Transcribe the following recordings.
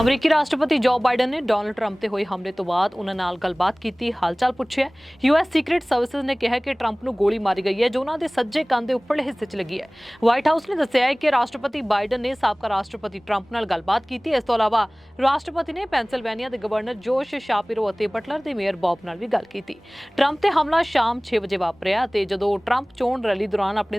ਅਮਰੀਕੀ ਰਾਸ਼ਟਰਪਤੀ ਜੋ ਬਾਈਡਨ ਨੇ ਡੋਨਲਡ ਟਰੰਪ ਤੇ ਹੋਏ ਹਮਲੇ ਤੋਂ ਬਾਅਦ ਉਹਨਾਂ ਨਾਲ ਗੱਲਬਾਤ ਕੀਤੀ, ਹਾਲਚਾਲ ਪੁੱਛਿਆ ਯੂਐਸ ਸੀਕ੍ਰੀਟ ਸਰਵਿਸਿਜ਼ ਨੇ ਕਿਹਾ ਕਿ ਟਰੰਪ ਨੂੰ ਗੋਲੀ ਮਾਰੀ ਗਈ ਹੈ, ਜੋ ਉਹਨਾਂ ਦੇ ਸੱਜੇ ਕੰਨ ਦੇ ਉੱਪਰਲੇ ਹਿੱਸੇ 'ਚ ਲੱਗੀ ਹੈ। ਵਾਈਟ ਹਾਊਸ ਨੇ ਦੱਸਿਆ ਹੈ ਕਿ ਰਾਸ਼ਟਰਪਤੀ ਬਾਈਡਨ ਨੇ ਸਾਬਕਾ ਰਾਸ਼ਟਰਪਤੀ ਟਰੰਪ ਨਾਲ ਗੱਲਬਾਤ ਕੀਤੀ। ਇਸ ਤੋਂ ਇਲਾਵਾ ਰਾਸ਼ਟਰਪਤੀ ਨੇ ਪੈਂਸਿਲਵੇਨੀਆ ਦੇ ਗਵਰਨਰ ਜੋਸ਼ ਸ਼ਾਪਿਰੋ ਅਤੇ ਬਟਲਰ ਦੇ ਮੇਅਰ ਬੌਬ ਨਾਲ ਵੀ ਗੱਲ ਕੀਤੀ। ਟਰੰਪ ਤੇ ਹਮਲਾ ਸ਼ਾਮ 6 ਵਜੇ ਵਾਪਰਿਆ ਤੇ ਜਦੋਂ ਟਰੰਪ ਚੋਣ ਰੈਲੀ ਦੌਰਾਨ ਆਪਣੇ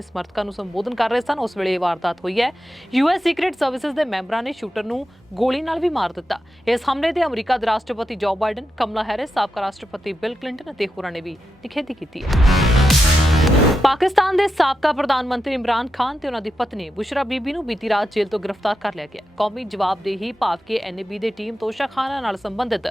ਸਮਰਥਕਾਂ ਨੂੰ ਸੰਬੋਧਨ ਕਰ ਰਹੇ ਸਨ, ਉਸ ਵੇਲੇ ਇਹ ਵਾਰਦਾਤ ਹੋਈ ਹੈ। ਯੂਐਸ ਸੀਕ੍ਰੀਟ ਸਰਵਿਸਿਜ਼ ਦੇ ਮੈਂਬਰਾਂ ਨੇ ਸ਼ੂਟਰ ਨੂੰ ਗੋਲੀ ਨਾਲ ਵੀ ਮਾਰ ਦਿੱਤਾ। ਇਸ ਹਮਲੇ ਦੇ ਅਮਰੀਕਾ ਦੇ ਰਾਸ਼ਟਰਪਤੀ ਜੋ ਬਾਈਡਨ ਕਮਲਾ ਹੈਰਿਸ, ਸਾਬਕਾ ਰਾਸ਼ਟਰਪਤੀ ਬਿਲ ਕਲਿੰਟਨ ਅਤੇ ਹੋਰਾਂ ਨੇ ਵੀ ਨਿਖੇਧੀ ਕੀਤੀ ਹੈ। ਪਾਕਿਸਤਾਨ ਦੇ ਸਾਬਕਾ ਪ੍ਰਧਾਨ ਮੰਤਰੀ ਇਮਰਾਨ ਖਾਨ ਤੇ ਉਹਨਾਂ ਦੀ ਪਤਨੀ ਬੁਸ਼ਰਾ ਬੀਬੀ ਨੂੰ ਬੀਤੀ ਰਾਤ ਜੇਲ੍ਹ ਤੋਂ ਗ੍ਰਿਫਤਾਰ ਕਰ ਲਿਆ ਗਿਆ। ਕੌਮੀ ਜਵਾਬਦੇਹੀ ਭਾਵ ਕਿ ਐਨਏਬੀ ਦੇ ਟੀਮ ਤੋਸ਼ਾ ਨਾਲ ਸੰਬੰਧਿਤ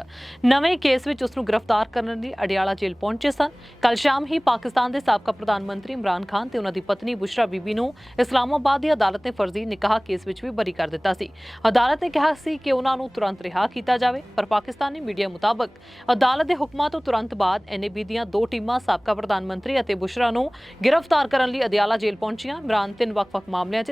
ਨਵੇਂ ਕੇਸ ਵਿੱਚ ਉਸ ਨੂੰ ਗ੍ਰਿਫਤਾਰ ਕਰਨ ਲਈ ਅਡਿਆਲਾ ਜੇਲ੍ਹ ਪਹੁੰਚੇ ਸਨ। ਕੱਲ ਸ਼ਾਮ ਹੀ ਪਾਕਿਸਤਾਨ ਦੇ ਸਾਬਕਾ ਪ੍ਰਧਾਨ ਮੰਤਰੀ ਇਮਰਾਨ ਖਾਨ ਤੇ ਉਹਨਾਂ ਦੀ ਪਤਨੀ ਬੁਸ਼ਰਾ ਬੀਬੀ ਨੂੰ ਇਸਲਾਮਾਬਾਦ ਦੀ ਅਦਾਲਤ ਨੇ ਫਰਜ਼ੀ ਨਿਕਾਹ ਕੇਸ ਵਿੱਚ ਵੀ ਬਰੀ ਕਰ ਦਿੱਤਾ ਸੀ। ਅਦਾਲਤ ਨੇ ਕਿਹਾ ਸੀ ਕਿ ਉਹਨਾਂ ਨੂੰ ਤੁਰੰਤ ਰਿਹਾ ਕੀਤਾ ਜਾਵੇ, ਪਰ ਪਾਕਿਸਤਾਨੀ ਮੀਡੀਆ ਮੁਤਾਬਕ ਅਦਾਲਤ ਦੇ ਹੁਕਮਾਂ ਤੋਂ ਤੁਰੰਤ ਬਾਅਦ ਐਨਏਬੀ ਦੀਆਂ ਦੋ ਟੀਮਾਂ ਸਾਬਕਾ ਪ੍ਰਧਾਨ ਮੰਤਰੀ ਅਤੇ ਬੁਸ਼ਰਾ ਨੂੰ ਗ੍ਰਿਫਤਾਰ ਕਰਨ ਲਈ ਅਦਿਆਲਾ ਜੇਲ੍ਹ ਪਹੁੰਚੀਆਂ। ਇਮਰਾਨ ਤਿੰਨ ਵੱਖ-ਵੱਖ ਮਾਮਲਿਆਂ 'ਚ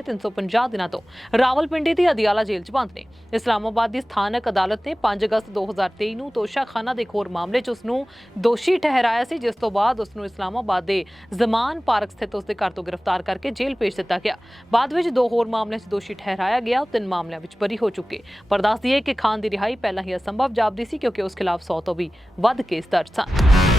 350 ਦਿਨਾਂ ਤੋਂ ਰਾਵਲਪਿੰਡੀ ਦੀ ਅਦਿਆਲਾ ਜੇਲ੍ਹ 'ਚ ਬੰਦ ਨੇ। ਇਸਲਾਮਾਬਾਦ ਦੀ ਸਥਾਨਕ ਅਦਾਲਤ ਨੇ 5 ਅਗਸਤ 2023 ਨੂੰ ਤੋਸ਼ਾ ਖਾਨਾ ਦੇ ਇੱਕ ਮਾਮਲੇ 'ਚ ਉਸ ਨੂੰ ਦੋਸ਼ੀ ਠਹਿਰਾਇਆ ਸੀ, ਜਿਸ ਤੋਂ ਬਾਅਦ ਉਸ ਨੂੰ ਇਸਲਾਮਾਬਾਦ ਦੇ ਜ਼ਮਾਨ ਪਾਰਕ ਸਥਿਤ ਉਸ ਦੇ ਘਰ ਤੋਂ ਗ੍ਰਿਫਤਾਰ ਕਰਕੇ ਜੇਲ੍ਹ ਭੇਜ ਦਿੱਤਾ ਗਿਆ। ਬਾਅਦ ਵਿੱਚ ਦੋ ਹੋਰ ਮਾਮਲਿਆਂ 'ਚ ਦੋਸ਼ੀ ਠਹਿਰਾਇਆ ਗਿਆ, ਉਹ ਤਿੰਨ ਮਾਮਲਿਆਂ ਵਿੱਚ ਬਰੀ ਹੋ ਚੁੱਕੇ। ਪਰ ਦੱਸ ਦਈਏ ਕਿ ਖਾਨ ਦੀ ਰਿਹਾਈ ਪਹਿਲਾਂ ਹੀ ਅਸੰਭਵ ਜਾਪਦੀ ਸੀ, ਕਿਉਂਕਿ ਉਸ ਖਿਲਾਫ 100 ਤੋਂ ਵੀ ਵੱਧ ਕੇਸ ਦਰਜ ਸਨ।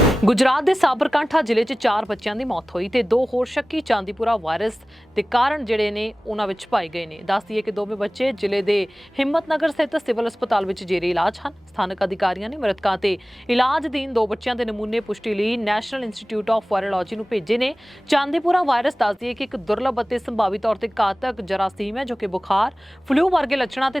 ਗੁਜਰਾਤ ਦੇ ਸਾਬਰਕਾਂਠਾ ਜ਼ਿਲ੍ਹੇ 'ਚ ਚਾਰ ਬੱਚਿਆਂ ਦੀ ਮੌਤ ਹੋਈ ਤੇ ਦੋ ਹੋਰ ਸ਼ੱਕੀ ਚਾਂਦੀਪੁਰਾ ਵਾਇਰਸ ਦੇ ਕਾਰਨ ਜਿਹੜੇ ਨੇ ਉਹਨਾਂ ਵਿੱਚ ਪਾਏ ਗਏ ਨੇ। ਦੱਸ ਦਈਏ ਕਿ ਦੋਵੇਂ ਬੱਚੇ ਜ਼ਿਲ੍ਹੇ ਦੇ ਹਿੰਮਤਨਗਰ ਸਥਿਤ ਸਿਵਲ ਹਸਪਤਾਲ ਵਿੱਚ ਜੇਰੇ ਇਲਾਜ ਹਨ। ਸਥਾਨਕ ਅਧਿਕਾਰੀਆਂ ਨੇ ਮ੍ਰਿਤਕਾਂ ਤੇ ਇਲਾਜ ਅਧੀਨ ਦੋ ਬੱਚਿਆਂ ਦੇ ਨਮੂਨੇ ਪੁਸ਼ਟੀ ਲਈ ਨੈਸ਼ਨਲ ਇੰਸਟੀਚਿਊਟ ਆਫ ਵਾਇਰੋਲੋਜੀ ਨੂੰ ਭੇਜੇ ਨੇ। ਚਾਂਦੀਪੁਰਾ ਵਾਇਰਸ ਦੱਸ ਦਈਏ ਕਿ ਇੱਕ ਦੁਰਲਭ ਅਤੇ ਸੰਭਾਵੀ ਤੌਰ ਤੇ ਘਾਤਕ ਜਰਾਸੀਮ ਹੈ ਜੋ ਕਿ ਬੁਖਾਰ, ਫਲੂ ਵਰਗੇ ਲੱਛਣਾਂ ਤੇ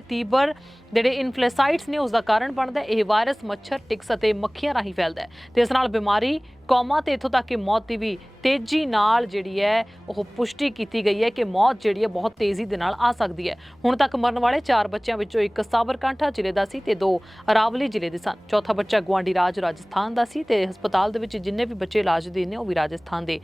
ਤੀਬਰ ਜਿਹੜੇ ਇਨਫਲੂਐਂਸਾਈਟਸ ਨੇ, ਉਸ ਦਾ ਕਾਰਨ ਬਣਦਾ ਇਹ ਵਾਇਰਸ ਮੱਛਰ, ਟਿਕਸ ਅਤੇ ਮੱਖੀਆਂ ਰਾਹੀਂ ਫੈਲਦਾ ਹੈ ਤੇ ਇਸ ਨਾਲ ਬਿਮਾਰੀ ਕੌਮਾ ਤੇ ਇਥੋਂ ਤੱਕ ਕਿ ਮੌਤ ਦੀ ਵੀ ਤੇਜ਼ੀ ਨਾਲ ਜਿਹੜੀ ਹੈ ਉਹ ਪੁਸ਼ਟੀ ਕੀਤੀ ਗਈ ਹੈ ਕਿ ਮੌਤ ਜਿਹੜੀ ਹੈ ਬਹੁਤ ਤੇਜ਼ੀ ਦੇ ਨਾਲ ਆ ਸਕਦੀ ਹੈ। ਹੁਣ ਤੱਕ ਮਰਨ ਵਾਲੇ ਚਾਰ ਬੱਚਿਆਂ ਵਿੱਚੋਂ ਇੱਕ ਸਾਬਰਕਾਂਠਾ ਜ਼ਿਲ੍ਹੇ ਦਾ ਸੀ ਤੇ ਦੋ ਅਰਾਵਲੀ ਜ਼ਿਲ੍ਹੇ ਦੇ ਸਨ। ਚੌਥਾ ਬੱਚਾ ਗੁਆਂਢੀ ਰਾਜ ਰਾਜਸਥਾਨ ਦਾ ਸੀ ਤੇ ਹਸਪਤਾਲ ਦੇ ਵਿੱਚ ਜਿੰਨੇ ਵੀ ਬੱਚੇ ਇਲਾਜ ਦੇ ਨੇ ਉਹ ਵੀ ਰਾਜਸਥਾਨ ਦੇ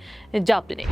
ਜਾਪਦੇ ਨੇ।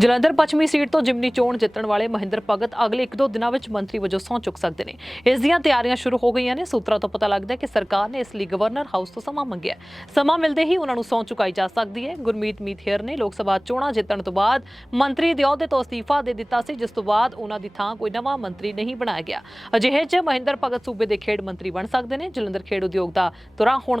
ਜਲੰਧਰ ਪੱਛਮੀ ਸੀਟ ਤੋਂ ਜਿਮਨੀ ਚੋਣ ਜਿੱਤਣ ਵਾਲੇ ਮਹਿੰਦਰ ਭਗਤ ਅਗਲੇ 1-2 ਦਿਨਾਂ ਵਿੱਚ ਮੰਤਰੀ ਵਜੋਂ ਸਹੁੰ ਚੁੱਕ ਸਕਦੇ ਨੇ। ਇਸ ਦੀਆਂ ਤਿਆਰੀਆਂ ਸ਼ੁਰੂ ਹੋ ਗਈਆਂ ਨੇ। ਸੂਤਰਾਂ ਤੋਂ ਪਤਾ ਲੱਗਦਾ ਹੈ ਕਿ ਸਰਕਾਰ ਨੇ ਇਸ ਲਈ ਗਵਰਨਰ ਹਾਊਸ ਤੋਂ ਸਮਾਂ ਮੰਗਿਆ ਸਮਾਂ ਮਿਲਦੇ ਹੀ ਉਹਨਾਂ ਨੂੰ ਸਹੁੰ ਚੁਕਾਈ ਜਾ ਸਕਦੀ ਹੈ। ਗੁਰਮੀਤ ਮੀਥੇਰ ਨੇ ਲੋਕ ਸਭਾ ਚੋਣਾਂ ਜਿੱਤਣ ਤੋਂ ਬਾਅਦ ਮੰਤਰੀ ਦੇ ਅਹੁਦੇ ਤੋਂ ਅਸਤੀਫਾ ਦੇ ਦਿੱਤਾ ਸੀ, ਜਿਸ ਤੋਂ ਬਾਅਦ ਉਹਨਾਂ ਦੀ ਥਾਂ ਕੋਈ ਨਵਾਂ ਮੰਤਰੀ ਨਹੀਂ ਬਣਾਇਆ ਗਿਆ। ਅਜਿਹੇ 'ਚ ਮਹਿੰਦਰ ਭਗਤ ਸੂਬੇ ਦੇ ਖੇਡ ਮੰਤਰੀ ਬਣ ਸਕਦੇ ਨੇ। ਜਲੰਧਰ ਖੇਡ ਉਦਯੋਗ ਦਾ ਤੁਰਾ ਹੋਣ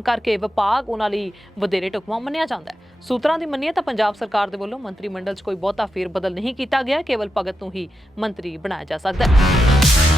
ਕਰਕੇ ਵਿਭਾਗ ਉਹਨਾਂ ਲਈ ਵਧੇਰੇ ਢੁਕਵਾਂ ਮੰਨਿਆ ਜਾਂਦਾ ਹੈ। ਸੂਤਰਾਂ ਦੀ ਮੰਨੀਏ ਤਾਂ ਪੰਜਾਬ ਸਰਕਾਰ ਦੇ ਵੱਲੋਂ ਮੰਤਰੀ ਮੰਡਲ 'ਚ ਕੋਈ ਬਹੁਤਾ ਫੇਰ ਬਦਲ ਨਹੀਂ ਕੀਤਾ ਗਿਆ। ਕੇਵਲ ਭਗਤ ਨੂੰ ਹੀ ਮੰਤਰੀ ਬਣਾਇਆ ਜਾ ਸਕਦਾ ਹੈ।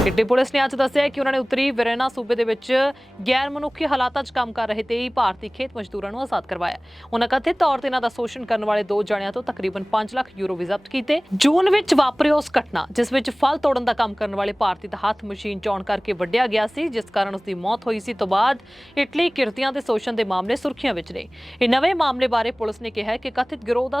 ਕਿੱਡੀ ਪੁਲਿਸ ਨੇ ਅੱਜ ਦੱਸਿਆ ਕਿ ਉਹਨਾਂ ਨੇ ਉੱਤਰੀ ਵਿਰੇਨਾ ਸੂਬੇ ਦੇ ਵਿੱਚ ਗੈਰ ਮਨੁੱਖੀ ਹਾਲਾਤਾਂ 'ਚ ਕੰਮ ਕਰ ਰਹੇ 23 ਭਾਰਤੀ ਖੇਤ ਮਜ਼ਦੂਰਾਂ ਨੂੰ ਆਜ਼ਾਦ ਕਰਵਾਇਆ। ਉਹਨਾਂ ਕਥਿਤ ਤੌਰ ਤੇ ਇਹਨਾਂ ਦਾ ਸ਼ੋਸ਼ਣ ਕਰਨ ਵਾਲੇ ਦੋ ਜਣਿਆਂ ਤੋਂ ਤਕਰੀਬਨ 5 ਲੱਖ ਯੂਰੋ ਵੀ ਜ਼ਬਤ ਕੀਤੇ। ਜੂਨ ਵਿੱਚ ਵਾਪਰੀ ਉਸ ਘਟਨਾ, ਜਿਸ ਵਿੱਚ ਫਲ ਤੋੜਨ ਦਾ ਕੰਮ ਕਰਨ ਵਾਲੇ ਭਾਰਤੀ ਦਾ ਹੱਥ ਮਸ਼ੀਨ ਚੌਣ ਕਰਕੇ ਵੱਢਿਆ ਗਿਆ ਸੀ, ਜਿਸ ਕਾਰਨ ਉਸ ਦੀ ਮੌਤ ਹੋਈ ਸੀ। ਤੋਂ ਬਾਅਦ ਇਟਲੀ ਕਿਰਤੀਆਂ ਦੇ ਸ਼ੋਸ਼ਣ ਦੇ ਮਾਮਲੇ ਸੁਰਖੀਆਂ ਵਿੱਚ ਨੇ। ਇਹ ਨਵੇਂ ਮਾਮਲੇ ਬਾਰੇ ਪੁਲਿਸ ਨੇ ਕਿਹਾ ਕਿ ਕਥਿਤ ਗਿਰੋਹ ਦਾ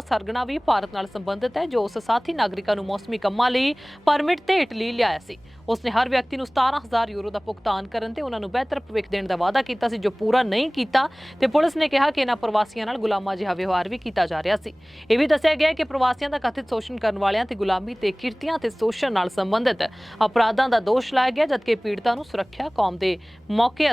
ਸਰਗਣਾ ਵੀ ਭਾਰਤ ਨਾਲ ਸੰਬੰਧਿਤ ਹੈ, ਜੋ ਉਸ ਸਾਥੀ ਨਾਗਰਿਕਾਂ ਨੂੰ ਮੌਸਮੀ ਕੰਮਾਂ ਲਈ ਪਰਮਿਟ ਤੇ ਇਟਲੀ ਲਿਆਇਆ ਸੀ। ਉਸ ਨੇ ਹਰ ਵਿਅਕਤੀ ਨੂੰ 17000 ਯੂਰੋ ਦਾ ਭੁਗਤਾਨ ਕਰਨ ਤੇ ਉਹਨਾਂ ਨੂੰ ਬਿਹਤਰ ਭਵਿੱਖ ਦੇਣ ਦਾ ਵਾਅਦਾ ਕੀਤਾ ਸੀ, ਜੋ ਪੂਰਾ ਨਹੀਂ ਕੀਤਾ ਤੇ ਪੁਲਿਸ ਨੇ ਕਿਹਾ ਕਿ ਇਹਨਾਂ ਪ੍ਰਵਾਸੀਆਂ ਨਾਲ ਗੁਲਾਮਾਂ ਜਿਹਾ ਵਿਵਹਾਰ ਵੀ ਕੀਤਾ ਜਾ ਰਿਹਾ ਸੀ। ਇਹ ਵੀ ਦੱਸਿਆ ਗਿਆ ਕਿ ਪ੍ਰਵਾਸੀਆਂ ਦਾ ਕਥਿਤ ਸ਼ੋਸ਼ਣ ਕਰਨ ਵਾਲਿਆਂ ਤੇ ਗੁਲਾਮੀ ਤੇ ਕਿਰਤੀਆਂ ਤੇ ਸ਼ੋਸ਼ਣ ਨਾਲ ਸੰਬੰਧਿਤ ਅਪਰਾਧਾਂ ਦਾ ਦੋਸ਼ ਲਾਇਆ ਗਿਆ, ਜਦਕਿ ਪੀੜਤਾਂ ਨੂੰ ਸੁਰੱਖਿਆ, ਕੌਮ ਦੇ ਮੌਕੇ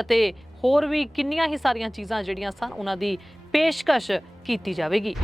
ਅਤੇ ਹੋਰ ਵੀ ਕਿੰਨੀਆਂ ਹੀ ਸਾਰੀਆਂ ਚੀਜ਼ਾਂ ਜਿਹੜੀਆਂ ਸਨ, ਉਹਨਾਂ ਦੀ ਪੇਸ਼ਕਸ਼ ਕੀਤੀ ਜਾਵੇਗੀ।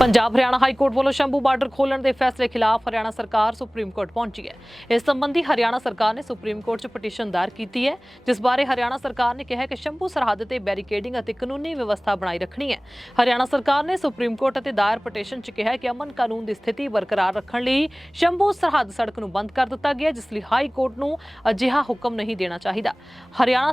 ਪੰਜਾਬ ਹਰਿਆਣਾ ਹਾਈ ਕੋਰਟ ਵੱਲੋਂ ਸ਼ੰਭੂ ਬਾਰਡਰ ਖੋਲਣ ਦੇ ਫੈਸਲੇ ਖਿਲਾਫ ਹਰਿਆਣਾ ਸਰਕਾਰ ਸੁਪਰੀਮ ਕੋਰਟ ਪਹੁੰਚੀ ਹੈ। ਇਸ ਸੰਬੰਧੀ ਹਰਿਆਣਾ ਸਰਕਾਰ ਨੇ ਸੁਪਰੀਮ ਕੋਰਟ 'ਚ ਪਟੀਸ਼ਨ ਦਾਇਰ ਕੀਤੀ ਹੈ, ਜਿਸ ਬਾਰੇ ਹਰਿਆਣਾ ਸਰਕਾਰ ਨੇ ਕਿਹਾ ਹੈ ਕਿ ਸ਼ੰਭੂ ਸਰਹੱਦ ਤੇ ਬੈਰੀਕੇਡਿੰਗ ਅਤੇ ਕਾਨੂੰਨੀ ਵਿਵਸਥਾ ਬਣਾਈ ਰੱਖਣੀ ਹੈ। ਹਰਿਆਣਾ ਸਰਕਾਰ ਨੇ ਸੁਪਰੀਮ ਕੋਰਟ ਅਤੇ ਦਾਇਰ ਪਟੀਸ਼ਨ 'ਚ ਕਿਹਾ ਹੈ ਕਿ ਅਮਨ ਕਾਨੂੰਨ ਦੀ ਸਥਿਤੀ ਬਰਕਰਾਰ ਰੱਖਣ ਲਈ ਸ਼ੰਭੂ ਸਰਹੱਦ ਸੜਕ ਨੂੰ ਬੰਦ ਕਰ ਦਿੱਤਾ ਗਿਆ, ਜਿਸ ਲਈ ਹਾਈ ਕੋਰਟ ਨੂੰ ਅਜਿਹਾ ਹੁਕਮ ਨਹੀਂ ਦੇਣਾ ਚਾਹੀਦਾ। ਹਰਿਆਣਾ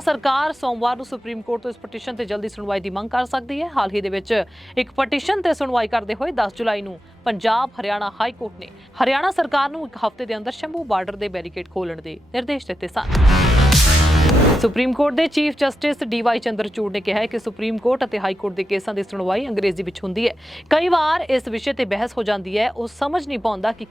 ਸਰਕਾਰ ਸੋਮਵਾਰ ਨੂੰ ਸੁਪਰੀਮ ਕੋਰਟ ਤੋਂ ਇਸ ਪਟੀਸ਼ਨ ਤੇ ਜਲਦੀ ਸੁਣਵਾਈ ਦੀ ਮੰਗ ਕਰ ਸਕਦੀ ਹੈ। ਹਾਲ ਹੀ ਦੇ ਵਿੱਚ ਇੱਕ ਪਟੀਸ਼ਨ ਤੇ ਸੁਣਵਾਈ ਕਰਦੇ ਹੋਏ 10 ਜੁਲਾਈ ਨੂੰ ਪੰਜਾਬ ਹਰਿਆਣਾ ਹਾਈ ਕੋਰਟ ਨੇ ਹਰਿਆਣਾ ਸਰਕਾਰ ਨੂੰ ਇੱਕ ਹਫ਼ਤੇ ਦੇ ਅੰਦਰ ਸ਼ੰਭੂ ਬਾਰਡਰ ਦੇ ਬੈਰੀਕੇਡ ਖੋਲਣ ਦੇ ਨਿਰਦੇਸ਼ ਦਿੱਤੇ ਸਨ। ਸੁਪਰੀਮ ਕੋਰਟ ਦੇ ਚੀਫ ਜਸਟਿਸ ਡੀਵਾਈ ਚੰਦਰਚੂੜ ਨੇ ਕਿਹਾ ਹੈ ਕਿ ਸੁਪਰੀਮ ਕੋਰਟ ਅਤੇ ਹਾਈ ਕੋਰਟ ਦੇ ਕੇਸਾਂ ਦੀ ਸੁਣਵਾਈ ਅੰਗਰੇਜ਼ੀ ਵਿੱਚ ਹੁੰਦੀ ਹੈ। ਕਈ ਵਾਰ ਇਸ ਵਿਸ਼ੇ ਤੇ ਬਹਿਸ ਹੋ ਜਾਂਦੀ ਹੈ। ਉਹ ਸਮਝ ਨਹੀਂ ਪਾਉਂਦਾ ਕਿ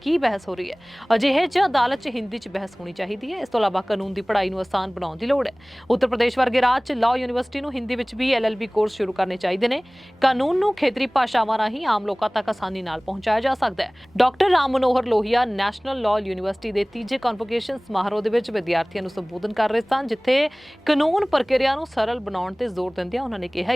ਕੀ ਬਹਿਸ ਹੋ ਰਹੀ ਹੈ। ਅਜਿਹੇ 'ਚ ਅਦਾਲਤ 'ਚ ਹਿੰਦੀ 'ਚ ਬਹਿਸ ਹੋਣੀ ਚਾਹੀਦੀ ਹੈ। ਇਸ ਤੋਂ ਇਲਾਵਾ ਕਾਨੂੰਨ ਦੀ ਪੜ੍ਹਾਈ ਨੂੰ ਆਸਾਨ ਬਣਾਉਣ ਦੀ ਲੋੜ ਹੈ। ਉੱਤਰ ਪ੍ਰਦੇਸ਼ ਵਰਗੇ ਰਾਜ 'ਚ ਲਾਅ ਯੂਨੀਵਰਸਿਟੀ ਨੂੰ ਹਿੰਦੀ ਵਿੱਚ ਵੀ ਐਲਐਲਬੀ ਕੋਰਸ ਸ਼ੁਰੂ ਕਰਨੇ ਚਾਹੀਦੇ ਨੇ। ਕਾਨੂੰਨ ਨੂੰ ਖੇਤਰੀ ਭਾਸ਼ਾਵਾਂ ਰਾਹੀਂ ਆਮ ਲੋਕਾਂ ਤੱਕ ਆਸਾਨੀ ਨਾਲ ਪਹੁੰਚਾਇਆ ਜਾ ਸਕਦਾ ਹੈ। Doctor Ram Manohar Lohia national law university ਦੇ ਤੀਜੇ ਕਨਵੋਕੇਸ਼ਨ ਸਮਾਰੋਹ ਦੇ ਵਿੱਚ ਵਿਦਿਆਰਥੀਆਂ ਨੂੰ ਸੰਬੋਧਨ ਕਰ ਰਹੇ ਸਨ, ਜਿੱਥੇ ਕਾਨੂੰਨ ਪ੍ਰਕਿਰਿਆ ਨੂੰ ਸਰਲ ਬਣਾਉਣ ਤੇ ਜ਼ੋਰ ਦਿੰਦਿਆਂ ਉਹਨਾਂ ਨੇ ਕਿਹਾ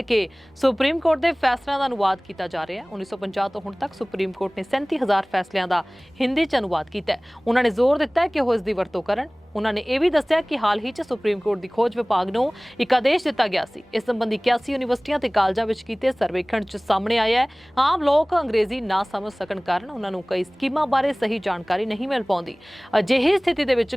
ਕਿ ਸੁਪਰੀਮ ਕੋਰਟ ਦੇ ਫੈਸਲਿਆਂ ਦਾ ਅਨੁਵਾਦ ਕੀਤਾ ਜਾ ਰਿਹਾ ਹੈ। 1950 ਤੋਂ ਹੁਣ ਤੱਕ ਸੁਪਰੀਮ ਕੋਰਟ ਨੇ 37000 ਫੈਸਲਿਆਂ ਦਾ ਹਿੰਦੀ 'ਚ ਅਨੁਵਾਦ ਕੀਤਾ ਹੈ। ਉਹਨਾਂ ਨੇ ਜ਼ੋਰ ਦਿੱਤਾ ਹੈ ਕਿ ਉਹ ਇਸ ਦੀ ਵਰਤੋਂ ਕਰਨ। ਉਹਨਾਂ ਨੇ ਇਹ ਵੀ ਦੱਸਿਆ ਕਿ ਹਾਲ ਹੀ 'ਚ ਸੁਪਰੀਮ ਕੋਰਟ ਦੀ ਖੋਜ ਵਿਭਾਗ ਨੂੰ ਇੱਕ ਆਦੇਸ਼ ਦਿੱਤਾ ਗਿਆ ਸੀ। ਇਸ ਸੰਬੰਧੀ 81 ਯੂਨੀਵਰਸਿਟੀਆਂ ਤੇ ਕਾਲਜਾਂ ਵਿੱਚ ਕੀਤੇ ਸਰਵੇਖਣ 'ਚ ਸਾਹਮਣੇ ਆਇਆ ਹੈ। ਆਮ ਲੋਕ ਅੰਗਰੇਜ਼ੀ ਨਾ ਸਮਝ ਸਕਣ ਕਾਰਨ ਉਹਨਾਂ ਨੂੰ ਕਈ ਸਕੀਮਾਂ ਬਾਰੇ ਸਹੀ ਜਾਣਕਾਰੀ ਨਹੀਂ ਮਿਲ ਪਾਉਂਦੀ। ਅਜਿਹੀ ਸਥਿਤੀ ਦੇ ਵਿੱਚ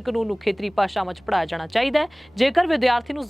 ਕਾਨੂੰਨ ਨੂੰ ਖੇਤਰੀ ਭਾਸ਼ਾਵਾਂ 'ਚ ਪੜ੍ਹਾਇਆ ਜਾਣਾ ਚਾਹੀਦਾ ਹੈ। ਜੇਕਰ ਵਿਦਿਆਰਥੀ ਨੂੰ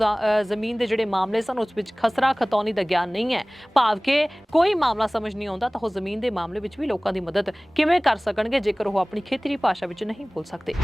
ਜ਼ਮੀਨ ਦੇ ਜਿਹੜੇ ਮਾਮਲੇ ਸਨ, ਉਸ ਵਿੱਚ ਖਸਰਾ ਖਤੌਨੀ ਦਾ ਗਿਆਨ ਨਹੀਂ ਹੈ। ਭਾਵ ਕਿ ਕੋਈ ਮਾਮਲਾ ਸਮਝ ਨਹੀਂ ਆਉਂਦਾ, ਤਾਂ ਉਹ ਜ਼ਮੀਨ ਦੇ ਮਾਮਲੇ ਵਿੱਚ ਵੀ ਲੋਕਾਂ ਦੀ ਮਦਦ ਕਿਵੇਂ ਕਰ ਸਕਣਗੇ, ਜੇਕਰ ਉਹ ਆਪਣੀ ਖੇਤਰੀ ਭਾਸ਼ਾ ਵਿੱਚ ਨਹੀਂ ਬੋਲ ਸਕਦੇ।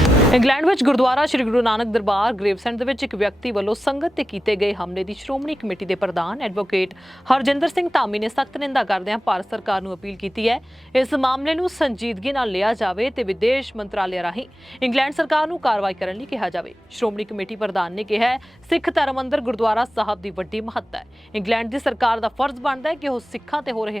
ਇੰਗਲੈਂਡ ਵਿੱਚ ਗੁਰਦੁਆਰਾ ਸ੍ਰੀ ਗੁਰੂ ਨਾਨਕ ਦਰਬਾਰ ਗ੍ਰੇਵਸੈਂਡ ਦੇ ਵਿੱਚ ਇੱਕ ਵਿਅਕਤੀ ਵੱਲੋਂ ਸੰਗਤ ਤੇ ਕੀਤੇ ਗਏ ਹਮਲੇ ਦੀ ਸ਼੍ਰੋਮਣੀ ਕਮੇਟੀ ਦੇ ਪ੍ਰਧਾਨ ਐਡਵੋਕੇਟ ਹਰਜਿੰਦਰ ਸਿੰਘ ਧਾਮੀ ਨੇ ਸਖਤ ਨਿੰਦਾ ਕਰਦਿਆਂ ਭਾਰਤ ਸਰਕਾਰ ਨੂੰ ਅਪੀਲ ਕੀਤੀ ਹੈ। ਇਸ ਮਾਮਲੇ ਨੂੰ ਸੰਜੀਦਗੀ ਨਾਲ ਲਿਆ ਜਾਵੇ ਤੇ ਵਿਦੇਸ਼ ਮੰਤਰਾਲੇ ਰਾਹੀਂ ਇੰਗਲੈਂਡ ਸਰਕਾਰ ਨੂੰ ਕਾਰਵਾਈ ਕਰਨ ਲਈ ਕਿਹਾ ਜਾਵੇ। ਸ਼੍ਰੋਮਣੀ ਕਮੇਟੀ ਪ੍ਰਧਾਨ ਨੇ ਕਿਹਾ ਸਿੱਖ ਧਰਮ ਅੰਦਰ ਗੁਰਦੁਆਰਾ ਸਾਹਿਬ ਦੀ ਵੱਡੀ ਮਹੱਤਤਾ ਹੈ। ਇੰਗਲੈਂਡ ਦੀ ਸਰਕਾਰ ਦਾ ਫਰਜ਼ ਬਣਦਾ ਹੈ ਕਿ ਉਹ ਸਿੱਖਾਂ ਤੇ ਹੋ ਰਹੇ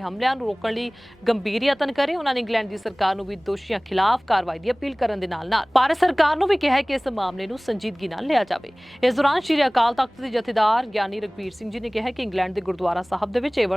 ਹਮਲਿਆਂ ਨੂੰ ਰੋਕਣ ਲਈ ਗੰਭੀਰ ਯਤਨ ਕਰੇ। ਉਹਨਾਂ ਨੇ ਇੰਗਲੈਂਡ ਦੀ ਸਰਕਾਰ ਨੂੰ ਵੀ ਦੋਸ਼ੀਆਂ ਖਿਲਾਫ ਕਾਰਵਾਈ ਦੀ ਅਪੀਲ ਕਰਨ ਦੇ ਨਾਲ ਨਾਲ ਭਾਰਤ ਸਰਕਾਰ ਨੂੰ ਵੀ ਕਿਹਾ ਹੈ ਕਿ ਇਸ ਮਾਮਲੇ ਨੂੰ ਸੰਜੀਦਗੀ ਨਾਲ ਲਿਆ ਜਾਵੇ। ਇਸ ਦੌਰਾਨ ਸ਼੍ਰੀ ਅਕਾਲ ਤਖਤ ਦੇ ਜਥੇਦਾਰ ਗਿਆਨੀ ਰਗਵੀਰ ਸਿੰਘ ਜੀ ਨੇ ਕਿਹਾ ਕਿ ਇੰਗਲੈਂਡ ਦੇ ਗੁਰਦੁਆਰਾ ਸਾਹਿਬ ਦੇ ਵਿੱਚ ਇਹ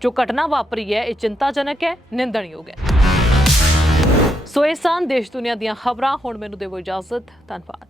ਜੋ ਘਟਨਾ ਵਾਪਰੀ ਹੈ, ਇਹ ਚਿੰਤਾਜਨਕ ਹੈ, ਨਿੰਦਣਯੋਗ ਹੈ। ਸੋ ਇਹ ਸਨ ਦੇਸ਼ ਦੁਨੀਆ ਦੀਆਂ ਖਬਰਾਂ। ਹੁਣ ਮੈਨੂੰ ਦੇਵੋ ਇਜਾਜ਼ਤ। ਧੰਨਵਾਦ।